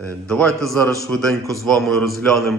Е, Давайте зараз швиденько з вами розглянемо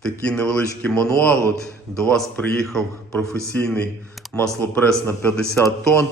такий невеличкий мануал. От до вас приїхав професійний маслопрес на 50 тонн.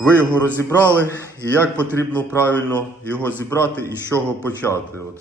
Ви його розібрали, і як потрібно правильно його зібрати і з чого почати. От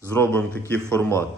зробимо такий формат.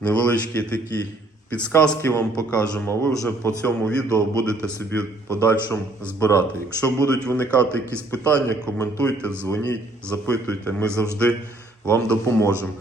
Невеличкий такі підсказки вам покажемо, а ви вже по цьому відео будете собі подальшому збирати. Якщо будуть виникати якісь питання, коментуйте, дзвоніть, запитуйте, ми завжди вам допоможемо.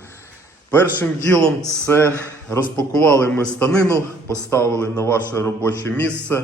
Першим ділом це розпакували ми станину, поставили на ваше робоче місце.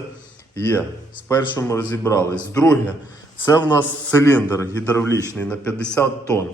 Є. З першим розібрались. Друге, це в нас циліндр гідравлічний на 50 тонн.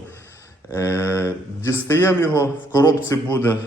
Е, дістаємо його, в коробці буде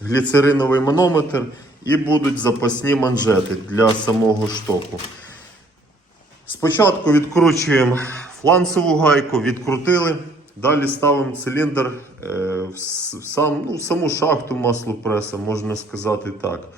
гліцериновий манометр і будуть запасні манжети для самого штоку. Спочатку відкручуємо фланцеву гайку, відкрутили. Далі ставимо циліндр е, в, сам, ну, в саму шахту маслопреса, можна сказати так.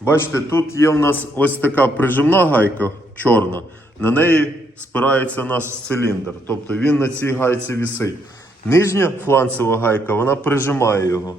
Бачите, тут є в нас ось така прижимна гайка чорна. На неї спирається наш циліндр. Тобто він на цій гайці вісить. Нижня фланцева гайка вона прижимає його.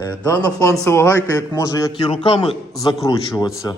Е, Дана фланцева гайка, як може як і руками закручуватися.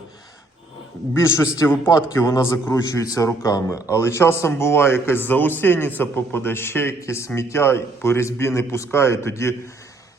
В більшості випадків вона закручується руками, але часом буває якась заусеніця попаде, ще якесь сміття по різьбі не пускає, тоді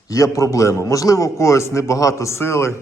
є проблема. Можливо, у когось небагато сили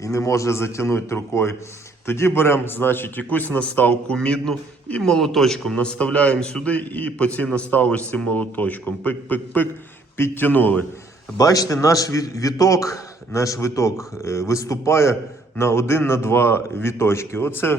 і не може затягнути рукою. Тоді беремо, значить, якусь наставку мідну і молоточком наставляємо сюди і по цій наставочці молоточком. Пик-пик-пик, підтягнули. Бачите, наш ві- віток, наш віток е, виступає на один на два віточки. Оце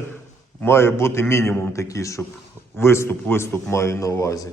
має бути мінімум такий, щоб виступ, виступ маю на увазі.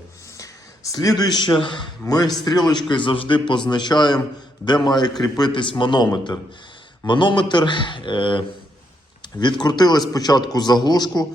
Слідуюче, ми стрілочкою завжди позначаємо, де має кріпитись манометр. Манометр е, відкрутили спочатку заглушку,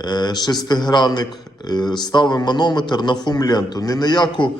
е, шестигранник, е, ставимо манометр на фум-ленту. Ні на яку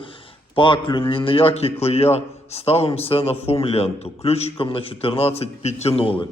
паклю, ні на які клея. Ставимо все на фум-ленту. Ключиком на 14 підтягнули.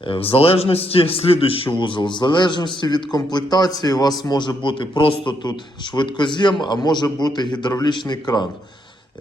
Е, В залежності, слідуючий вузол, в залежності від комплектації, у вас може бути просто тут швидкоз'єм, а може бути гідравлічний кран.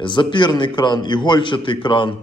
Е, Запірний кран, ігольчатий кран.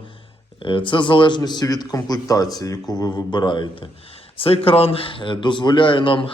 Е, Це в залежності від комплектації, яку ви вибираєте. Цей кран дозволяє нам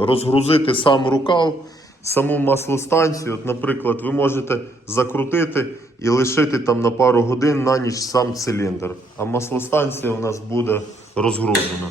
розгрузити сам рукав, саму маслостанцію. От, наприклад, ви можете закрутити і лишити там на пару годин на ніч сам циліндр. А маслостанція у нас буде розгружена.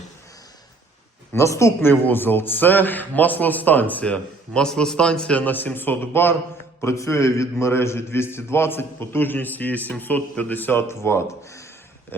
Наступний вузол це маслостанція. Маслостанція на 700 бар. Працює від мережі 220, потужність її 750 Вт.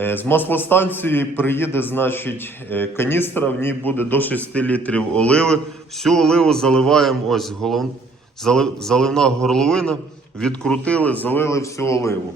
Е, З маслостанції приїде значить, е, каністра, в ній буде до 6 літрів оливи. Всю оливу заливаємо ось голов... зали- заливна горловина, відкрутили, залили всю оливу.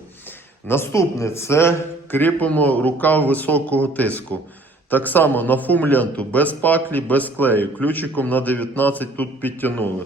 Наступне це кріпимо рукав високого тиску. Так само на фум-ленту, без паклі, без клею. Ключиком на 19 тут підтягнули.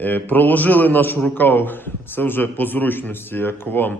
Е, Проложили наш рукав, це вже по зручності, як вам,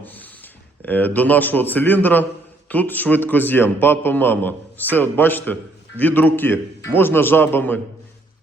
до нашого циліндра. Тут швидкоз'єм, папа, мама. Все, от бачите, від руки. Можна жабами.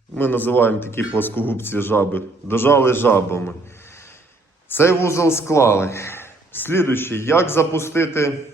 Ми називаємо такі плоскогубці жаби. Дожали жабами. Цей вузол склали. Слідуючий, як запустити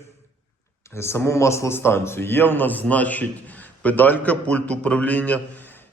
саму маслостанцію? Є в нас, значить, педалька, пульт управління,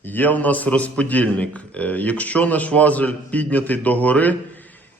є в нас розподільник. Е, Якщо наш важель піднятий догори,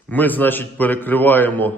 ми, значить, перекриваємо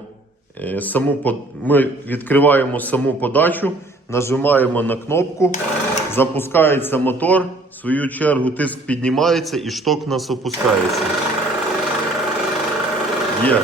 саму под- ми відкриваємо саму подачу, нажимаємо на кнопку, запускається мотор, в свою чергу тиск піднімається і шток нас опускається. Є.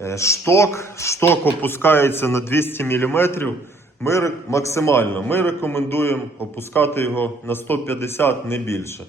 Е, Шток, шток опускається на 200 мм. Ми максимально ми рекомендуємо опускати його на 150 не більше.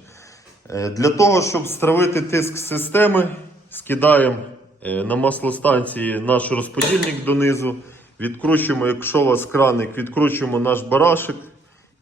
Е, Для того, щоб стравити тиск системи, скидаємо е, на маслостанції наш розподільник донизу, відкручуємо, якщо у вас краник, відкручуємо наш барашек,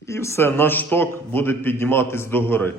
і все, наш шток буде підніматись догори.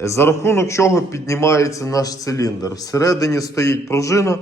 Е, За рахунок чого піднімається наш циліндр. Всередині стоїть пружина,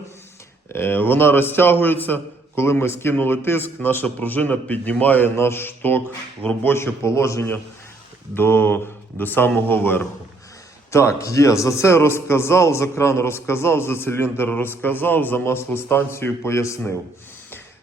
вона розтягується. Коли ми скинули тиск, наша пружина піднімає наш шток в робоче положення до до самого верху. Так, є, за це розказав, за кран розказав, за циліндр розказав, за маслостанцію пояснив.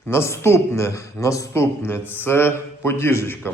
Наступне, наступне це по діжечкам.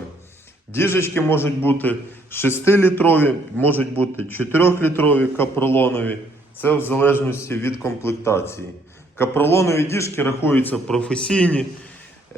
Діжечки можуть бути 6-літрові, можуть бути 4-літрові капролонові. Це в залежності від комплектації. Капролонові діжки рахуються професійні.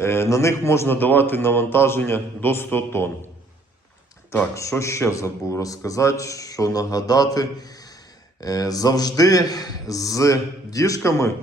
Е, На них можна давати навантаження до 100 тонн. Так, що ще забув розказати, що нагадати. Е, Завжди з діжками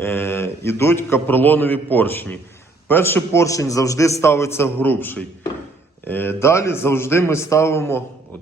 е, ідуть капролонові поршні. Перший поршень завжди ставиться грубший. Е, Далі завжди ми ставимо от,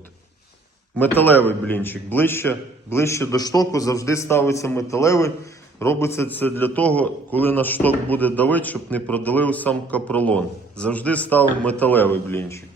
металевий блінчик. Ближче, ближче до штоку завжди ставиться металевий. Робиться це для того, коли наш шток буде давити, щоб не продавив сам капролон. Завжди ставимо металевий блінчик.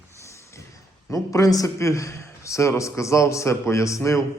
Ну, в принципі, все розказав, все пояснив.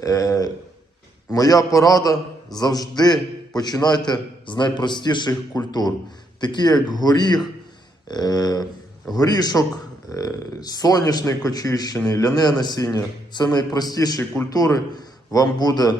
Е, моя порада завжди починайте з найпростіших культур, такі як горіх, е, горішок, е, соняшник очищений, ляне насіння. Це найпростіші культури. Вам буде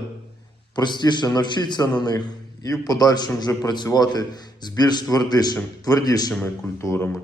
простіше навчитися на них і в подальшому вже працювати з більш твердішим, твердішими культурами.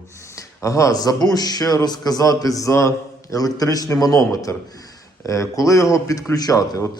Ага, забув ще розказати за електричний манометр. Е, Коли його підключати? От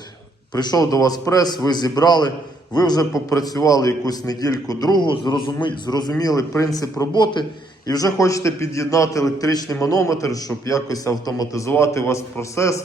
прийшов до вас прес, ви зібрали, ви вже попрацювали якусь недільку другу, зрозумі- зрозуміли принцип роботи і вже хочете під'єднати електричний манометр, щоб якось автоматизувати вас процес.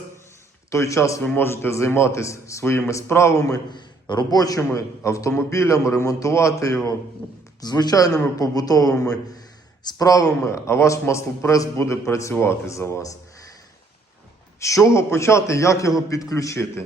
В той час ви можете займатися своїми справами, робочими, автомобілем, ремонтувати його, звичайними побутовими справами, а ваш маслопрес буде працювати за вас. З чого почати, як його підключити?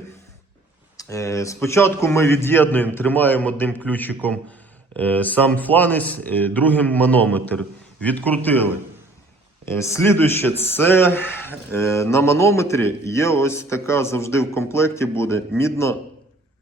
Е, Спочатку ми від'єднуємо, тримаємо одним ключиком е, сам фланець, е, другим манометр. Відкрутили. Слідуще, це на манометрі є ось така завжди в комплекті буде мідна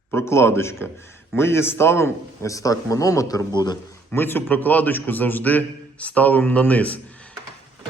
прокладочка. Ми її ставимо, ось так манометр буде. Ми цю прокладочку завжди ставимо на низ.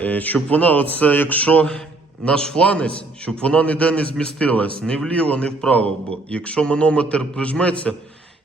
Е, Щоб вона, оце, якщо наш фланець, щоб вона ніде не змістилась ні вліво, ні вправо. Бо якщо манометр прижметься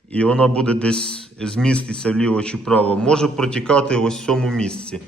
і вона буде десь зміститися вліво чи вправо, може протікати ось в цьому місці.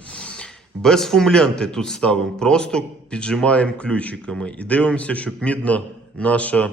Без фумленти тут ставимо, просто піджимаємо ключиками і дивимося, щоб мідна наша,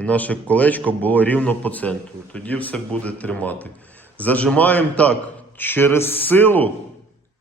наше колечко було рівно по центру. Тоді все буде тримати. Зажимаємо так, через силу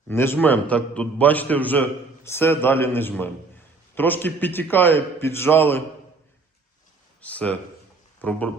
не жмемо. Так, тут бачите, вже все далі не жмемо. Трошки підтікає, піджали. Все.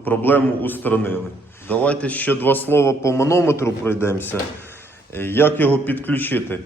Проблему устранили. Давайте ще два слова по манометру пройдемося. Е, Як його підключити?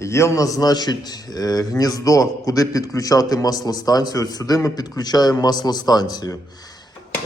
Є в нас, значить, е, гніздо, куди підключати маслостанцію. От сюди ми підключаємо маслостанцію.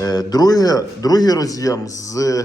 Е, Друге, другий роз'єм з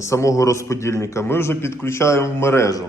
самого розподільника ми вже підключаємо в мережу.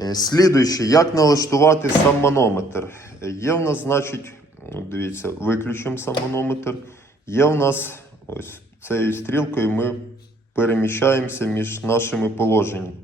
Е, як налаштувати сам манометр. Є в нас, значить, ну, дивіться, виключимо сам манометр. Є в нас ось цією стрілкою ми переміщаємося між нашими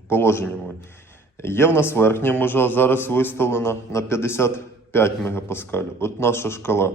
положеннями. Є в нас верхня межа зараз виставлена на 55 мегапаскаль. От наша шкала.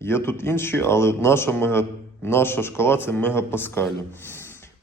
Є тут інші, але наша, мега, наша шкала це мегапаскалі.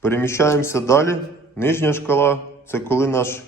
Переміщаємося далі. Нижня шкала це коли наш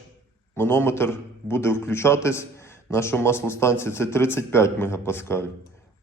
манометр буде включатись. Наша маслостанція це 35 мегапаскаль.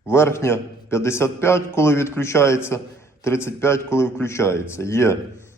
Верхня 55, коли відключається, 35, коли включається. Є.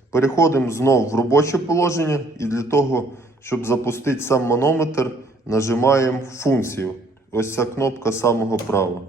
Переходимо знову в робоче положення і для того, щоб запустити сам манометр, нажимаємо функцію. Ось ця кнопка самого права.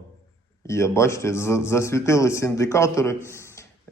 Є, бачите, засвітились індикатори.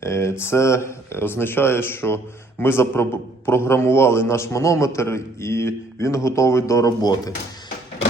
Е, Це означає, що ми запрограмували наш манометр і він готовий до роботи.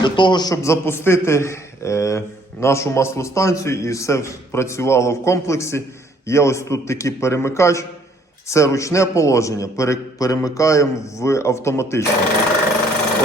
Для того, щоб запустити е, нашу маслостанцію і все працювало в комплексі, є ось тут такий перемикач. Це ручне положення, перемикаємо в автоматичне.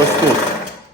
Ось тут.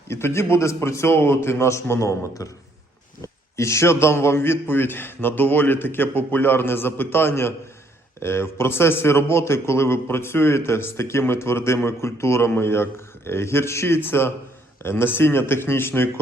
І тоді буде спрацьовувати наш манометр. І ще дам вам відповідь на доволі таке популярне запитання. Е, В процесі роботи, коли ви працюєте з такими твердими культурами, як е, гірчиця, е, насіння технічної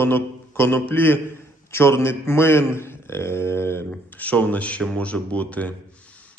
коноплі, чорний тмин. Що в нас ще може бути?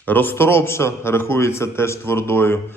Розторопша рахується теж твердою.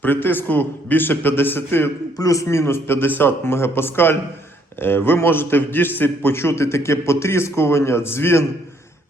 При тиску більше 50, плюс-мінус 50 мегапаскаль. Ви можете в діжці почути таке потріскування, дзвін.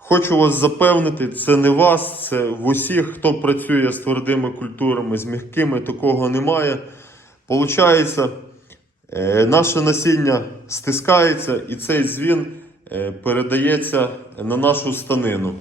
Хочу вас запевнити, це не вас, це в усіх, хто працює з твердими культурами, з м'якими, такого немає. Получається, е, наше насіння стискається і цей дзвін е, передається на нашу станину.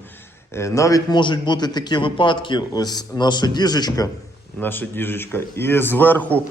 Е, Навіть можуть бути такі випадки, ось наша діжечка, наша діжечка, і зверху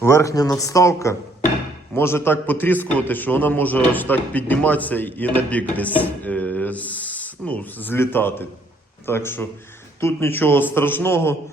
верхня надставка може так потріскувати, що вона може аж так підніматися і на бік десь ну, злітати. Так що тут нічого страшного,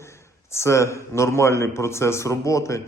це нормальний процес роботи.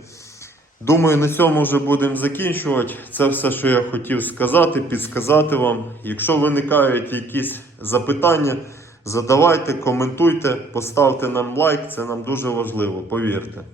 Думаю, на цьому вже будемо закінчувати. Це все, що я хотів сказати, підсказати вам. Якщо виникають якісь запитання, задавайте, коментуйте, поставте нам лайк, це нам дуже важливо, повірте.